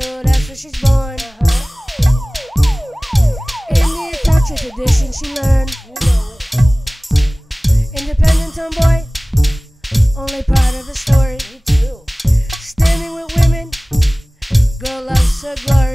so that's where she's born. In the culture tradition she learned. Independent tomboy, only part of the story. Standing with women, girl loves her glory.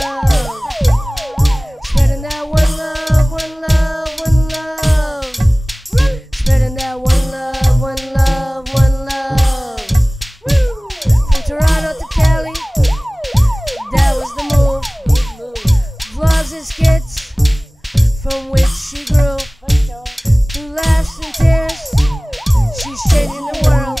in the world.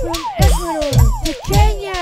From to Kenya,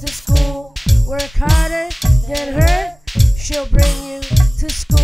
to school. Work harder she'll bring you to school.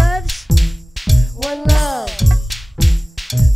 loves, one love.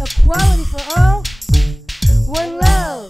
Equality for all, one love.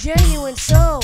Genuine soul,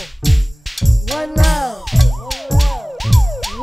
one love.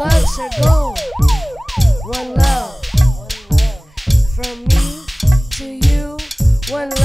Love's our goal, one love. From me to you, one love.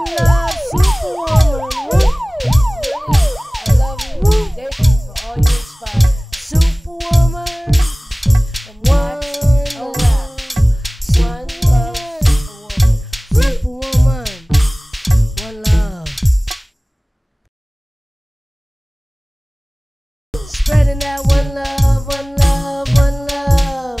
Spreading that one love, one love, one love.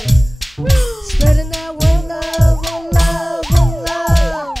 Spreading that one love, one love, one love.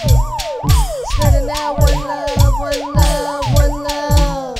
Spreading that one love, one love, one love.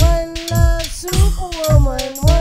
One love, superwoman.